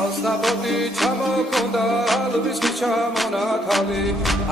ასნაბოდი ჩამოქონდა ალვის ჩამონათალი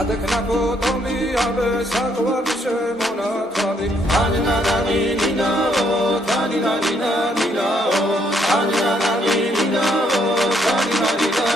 ადექნა ფოტომი აბე საყვარი შემონათალი. ანინანანი ნინაო თანინანინა ნინაო ანინანანი ნინაო თანინანინა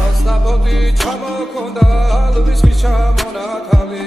ასნაბოდი ჩამოქონდა ალვის ჩამონათალი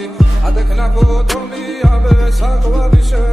ადექნა ფოტომი აბე საყვარი შემონათალი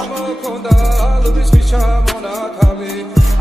ჩამოქონდა ალვის ჩამონათალი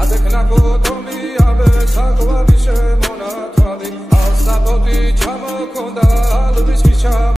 ადექნა ფოტომი აბე საყვარი შემონათალი. ასაბოდი ჩამოქონდა ალვის ჩამონათალი